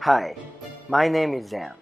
Hi, my name is Zam.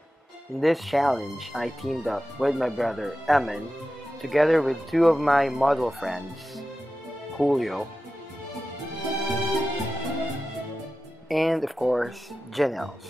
In this challenge, I teamed up with my brother Emin, together with two of my model friends, Julio, and of course, Janelles.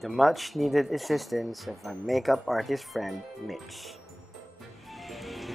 The much needed assistance of my makeup artist friend, Mitch.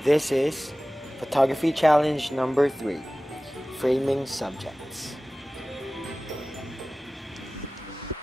This is Photography Challenge number 3 Framing Subjects.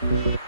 Thank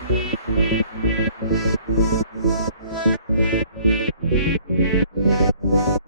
you.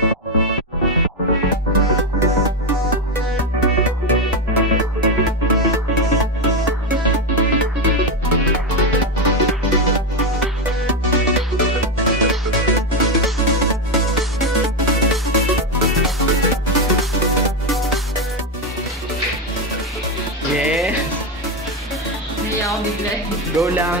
Go lang!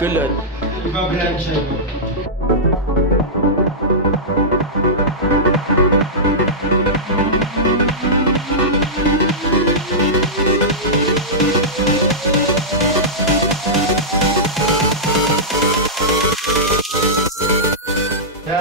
Kulot. Iba-vlog siya.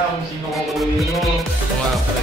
Kung sino ko kunin mo. Mga pala.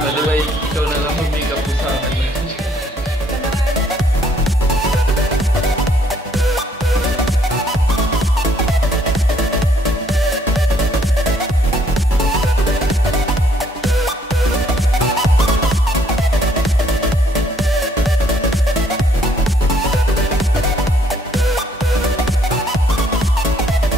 By the way, ikaw na lang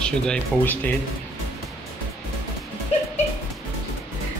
Should I post it?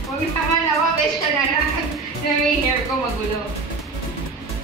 Huwag naman ako, best ka na lang. Na may hair ko magulo.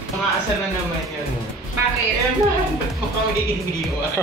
Mga asar na naman yun. Bakit? man, ba't mo kami iniwan?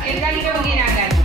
Ay, dali ka mong ginagano.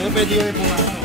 Ano pwede yung ipunga?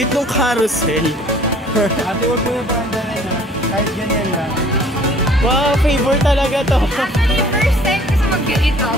Cute nung carousel. Ate, huwag mo yung parandanan na. Kahit ganyan lang. Wow, favor talaga to. Actually, first time ko sa mag-ganito.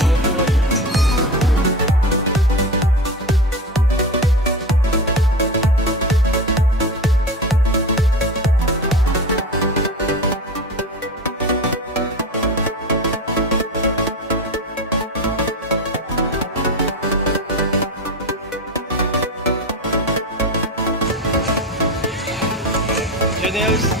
videos.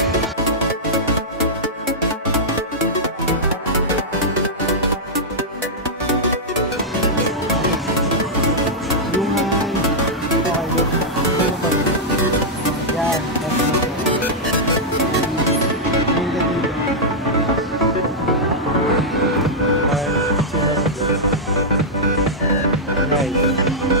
Bye.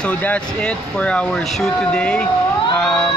So that's it for our shoot today. Um,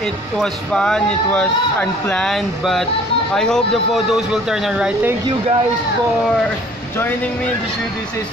it was fun, it was unplanned, but I hope the photos will turn out right. Thank you guys for joining me in the shoot. This is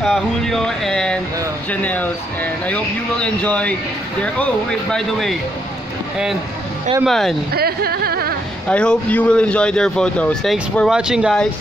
uh, Julio and Janelles, and I hope you will enjoy their. Oh, wait, by the way, and Eman, I hope you will enjoy their photos. Thanks for watching, guys.